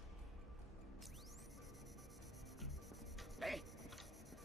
¿Eh?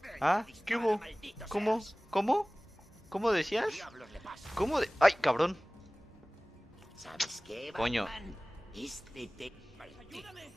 Venga, ¿Ah? ¿Qué hubo? ¿Cómo? ¿Cómo? ¿Cómo decías? ¿Cómo de...? ¡Ay, cabrón! ¿Sabes qué, Coño. Este te...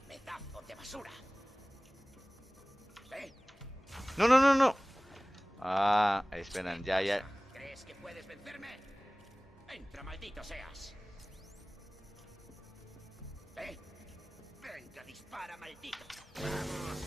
Pedazo de basura. ¿Eh? ¡No, no, no, no! Ah, esperan, ya, ya. ¿Crees que puedes vencerme? Entra, maldito seas. Dispara, maldito. Vamos.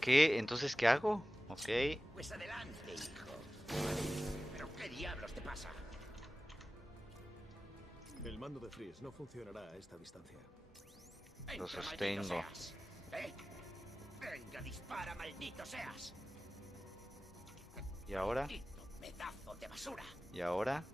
¿Qué? ¿Entonces qué hago? Ok. Pues adelante, hijo. Pero ¿qué diablos te pasa? El mando de Freeze no funcionará a esta distancia. Lo sostengo. ¿Eh? Venga, dispara, maldito seas. ¿Y ahora? Pedazo de basura. ¿Y ahora?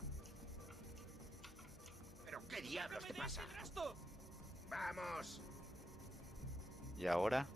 ¿Pero qué diablos te pasa? ¡Vamos! ¿Y ahora?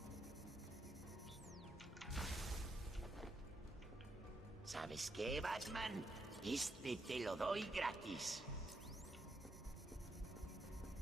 ¿Sabes qué, Batman? Este te lo doy gratis.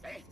¿Eh?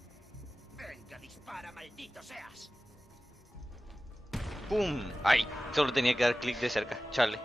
Venga, dispara, maldito seas. ¡Pum! ¡Ay! Solo tenía que dar clic de cerca. Chale.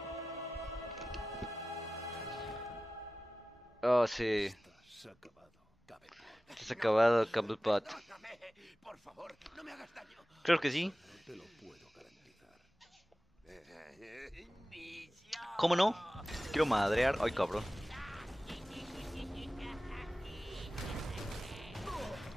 Oh, sí. Estás acabado. Estás acabado. Perdóname, por favor, no me hagas daño. Creo que sí. ¿Cómo no? Quiero madrear. ¡Ay, cabrón!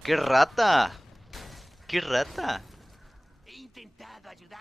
¡Qué rata! ¡Qué rata!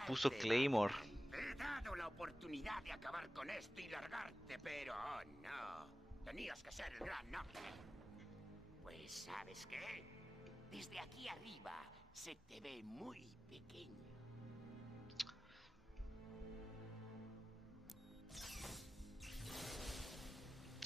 Puso Claymore. He dado la oportunidad de acabar con esto y largarte, pero oh, no. Tenías que ser el gran noble. Pues, ¿sabes qué? Desde aquí arriba se te ve muy pequeño.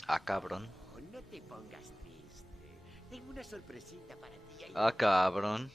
Ah, cabrón. Oh, no te pongas triste. Tengo una sorpresita para ti. ahí. Ah, cabrón.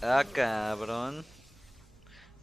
Ah, cabrón.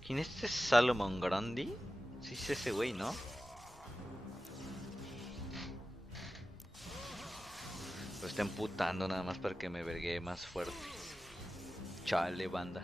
¿Quién es este Salomon Grandi? Sí, es ese güey, ¿no? Lo está emputando nada más para que me vergue más fuerte. Chale, banda.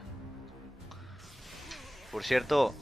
Por cierto,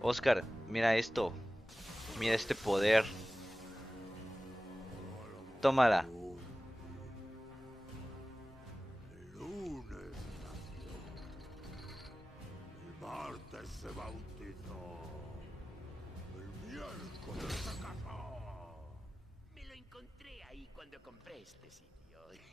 Oscar, mira esto. Mira este poder. Tómala. Compré este sitio.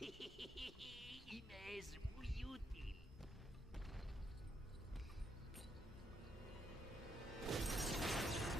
y me es muy útil.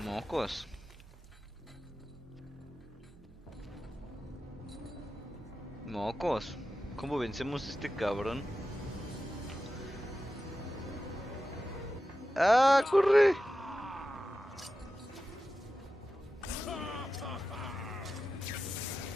Mocos. Mocos. ¿Cómo vencemos este cabrón? ¡Ah, corre!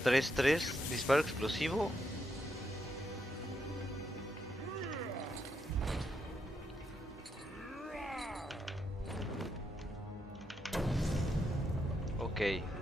Tres, tres, disparo explosivo.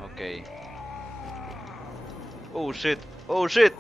Ok. Oh shit, oh shit.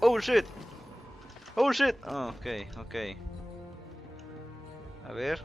Oh shit. Oh shit. Ah, ok, ok. A ver.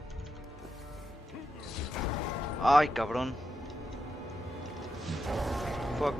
Ay, cabrón. Fuck.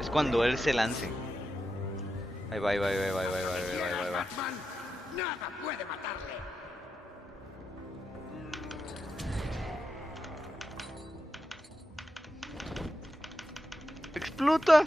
Es cuando él se lance. Ahí va, ahí va, ahí va, ahí va, ahí va, ahí va, ahí va, nada puede matarle. ¡Explota!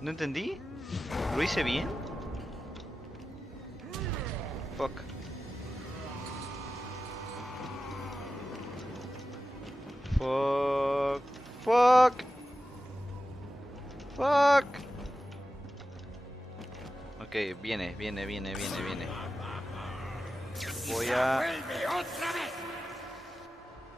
No entendí. ¿Lo hice bien?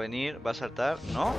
Venir, va a saltar, ¿no?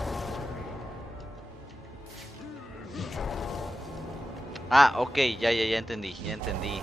Ah, ok, ya, ya, ya entendí, ya entendí.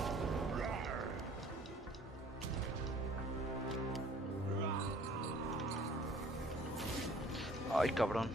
Ay, cabrón.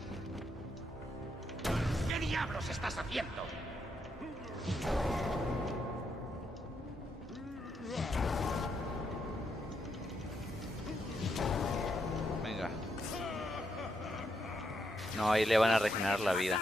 Van a regenerar la vida.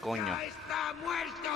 Coño. ¡Está muerto!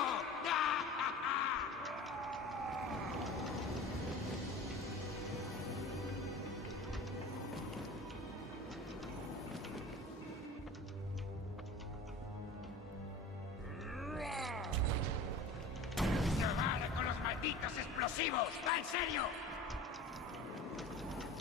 ¡No vale con los malditos explosivos! ¡Va en serio!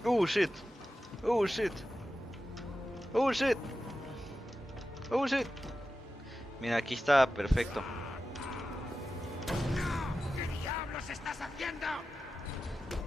Oh shit. Oh shit. Oh shit. Mira, aquí está perfecto. ¿Qué diablos estás haciendo?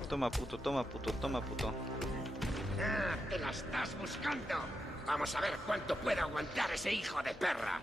Toma puto, toma puto, toma puto. Ah, te la estás buscando. Vamos a ver cuánto puede aguantar ese hijo de perra.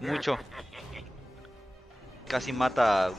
Mucho. Casi mata a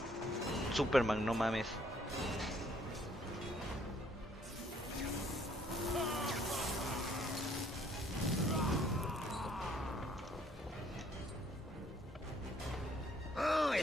Superman, no mames.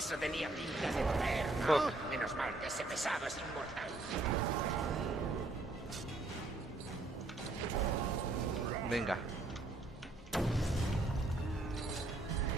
Eso tenía pinta de poder, ¿no? Fuck. Menos mal que ese pesado es inmortal. Venga.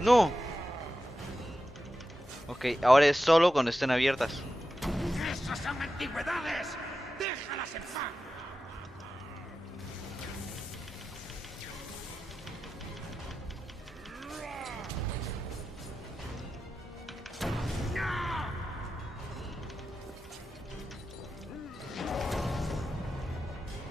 No. Ok, ahora es solo cuando estén abiertas. ¡Esas son antigüedades!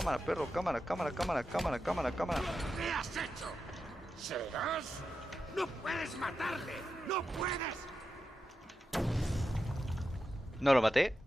Cámara, perro, cámara, cámara, cámara, cámara, cámara, cámara. ¿Qué has hecho? ¿Serás? ¡No puedes matarle! ¡No puedes! No lo maté,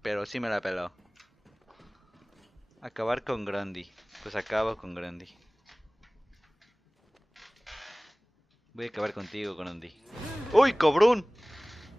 pero sí me la peló. Acabar con Grundy. Pues acabo con Grundy. Voy a acabar contigo, Grundy. ¡Uy, cabrón!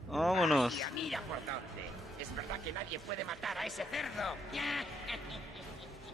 Vámonos. Mira, mira por dónde. Es verdad que nadie puede matar a ese cerdo.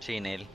Sin él.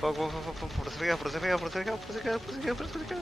Fuck, fuck, fuck, fuck, por cerca, por cerca, por cerca, por cerca, por cerca, por cerca.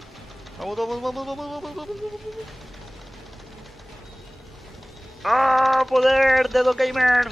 Vamos, vamos, vamos, vamos, vamos, vamos, vamos, vamos. ¡Ah! ¡Poder! ¡Dedo Gamer!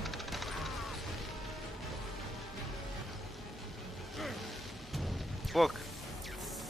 Fuck.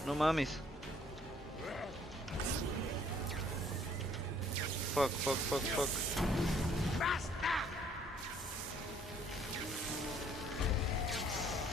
No mames. Fuck, fuck, fuck, fuck.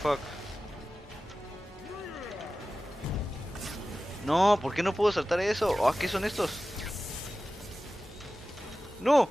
Fuck. No, ¿por qué no puedo saltar eso? Ah, ¿qué son estos? ¡No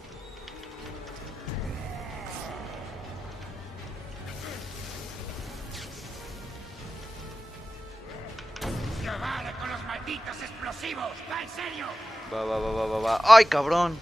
¡Ay, cabrón!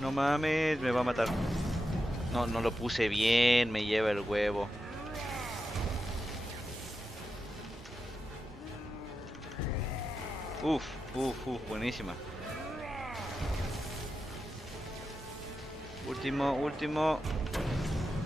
No mames, me va a matar. No, no lo puse bien, me lleva el huevo. Uf, uf, uf, buenísima. Último, último.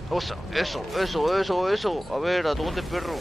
Osa, eso, eso, eso, eso. A ver, ¿a dónde, perro?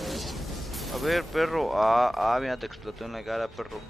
A ver, perro. Ah, ah, mira, te explotó en la cara, perro.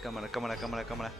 Cámara, cámara, cámara, cámara.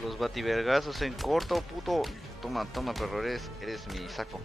Los bativergazos en corto, puto. Toma, toma, perro, eres, eres mi saco.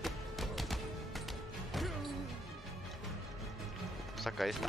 Saca esta.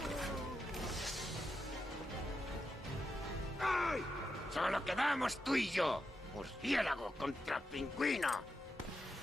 Solo quedamos tú y yo. Murciélago contra pingüino.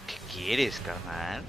¿Qué quieres, carnal?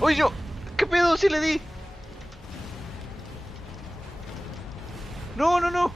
¡Uy, yo! ¿Qué pedo si le di? No, no, no.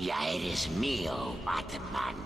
Ya eres mío, Batman.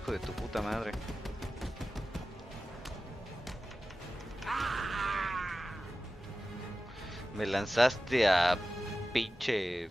Hijo de tu puta madre. Me lanzaste a pinche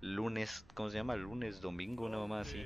lunes, ¿cómo se llama? Lunes, domingo, una mamá así.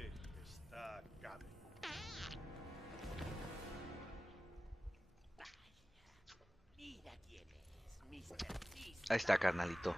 Ahí está, carnalito.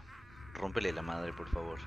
Rómpele la madre, por favor.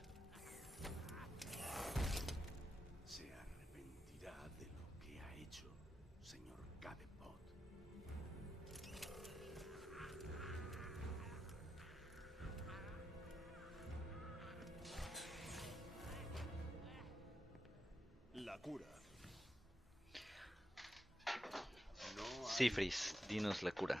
Frizz, dinos la cura.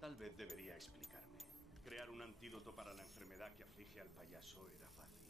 Tal vez debería explicarme. Crear un antídoto para la enfermedad que aflige al payaso era fácil.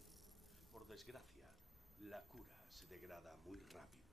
Por desgracia, la cura se degrada muy rápido.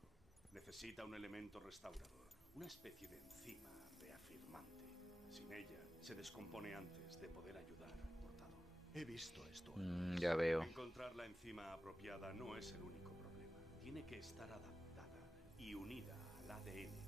Necesita un elemento restaurador, una especie de enzima reafirmante. Sin ella, se descompone antes de poder ayudar al portador. He visto esto. Mm, ya veo. Encontrar la enzima apropiada no es el único problema. Tiene que estar adaptada y unida al ADN.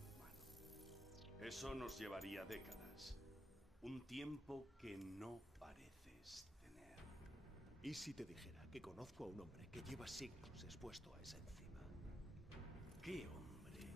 Eso nos llevaría décadas. Un tiempo que no pareces tener. ¿Y si te dijera que conozco a un hombre que lleva siglos expuesto a esa enzima? ¿Qué hombre?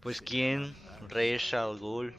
Pues quién, Reyes al Ghul.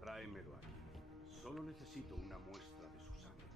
Tráemelo aquí. Solo necesito una muestra de su sangre.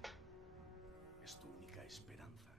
Es tu única esperanza.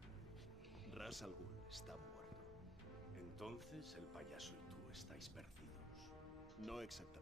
Ras al Ghul está muerto. Entonces el payaso y tú estáis perdidos. No exactamente.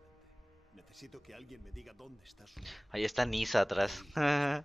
Necesito que alguien me diga dónde está su... Ahí está Nisa atrás. ya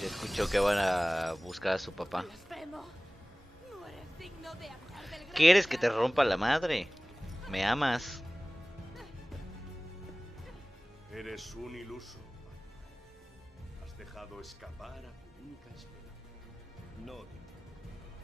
escuchó que van a buscar a su papá. Blasfemo. No eres digno de hablar del gran ¿Quieres que te rompa la madre? ¿Me amas? Eres un iluso. Has dejado escapar a tu única esperanza. No.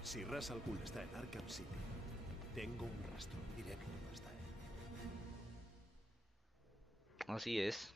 Si Ras está en Arkham City, tengo un rastro directo hasta él. Así es.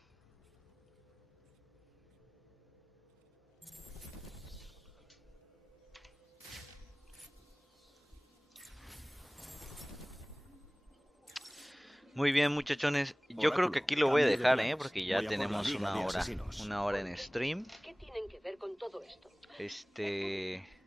Muy bien, muchachones. Yo creo que aquí lo voy a cambio de dejar, ¿eh? Porque ya tenemos una hora. Una hora en stream. ¿Qué tienen que ver con todo esto? Este.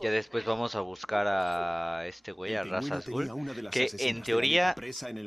Ya después vamos a buscar a este güey, a de las Que en teoría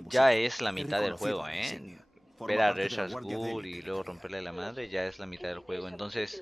ya es la mitad del juego, ¿eh? Ver a Ghul de y luego romperle la madre ya es la mitad del juego. Entonces,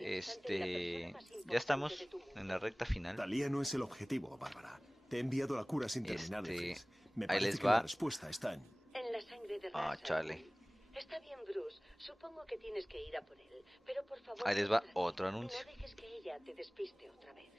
este. Ya estamos en la recta final. Talía no es el objetivo, Bárbara. Te he enviado la cura sin terminar Este. Me ahí les va. la respuesta está en... En la sangre de Ah, chale. Está bien, Bruce. Supongo que tienes que ir a por él. Pero por favor. Ahí les va otro anuncio. No dejes que ella te despiste otra vez.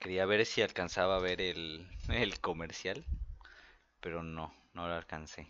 Quería ver si alcanzaba a ver el, el comercial, pero no, no lo alcancé.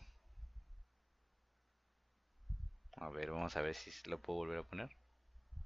A ver, vamos a ver si lo puedo volver a poner.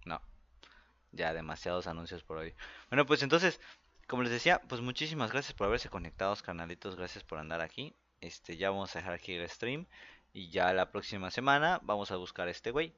No, Ya demasiados anuncios por hoy. Bueno, pues entonces, como les decía, pues muchísimas gracias por haberse conectado, canalitos. Gracias por andar aquí. Este, ya vamos a dejar aquí el stream. Y ya la próxima semana vamos a buscar a este güey.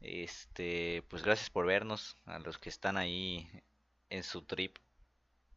Este, pues gracias por vernos. A los que están ahí en su trip.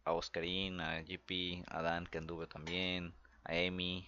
A Oscarín, a GP, a Dan que anduvo también. A Emi.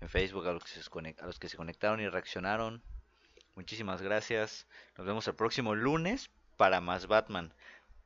En Facebook, a los que se, conectaron y reaccionaron. Muchísimas gracias. Nos vemos el próximo lunes para más Batman.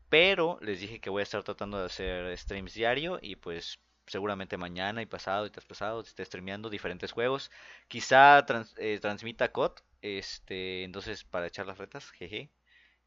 Pero les dije que voy a estar tratando de hacer streams diario y pues seguramente mañana y pasado y tras pasado esté streameando diferentes juegos. Quizá eh, transmita COD, este, entonces para echar las retas, jeje.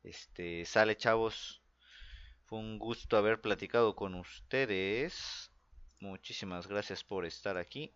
Este, sale chavos. Fue un gusto haber platicado con ustedes. Muchísimas gracias por estar aquí.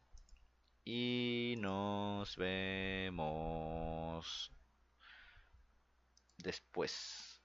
Y nos vemos después.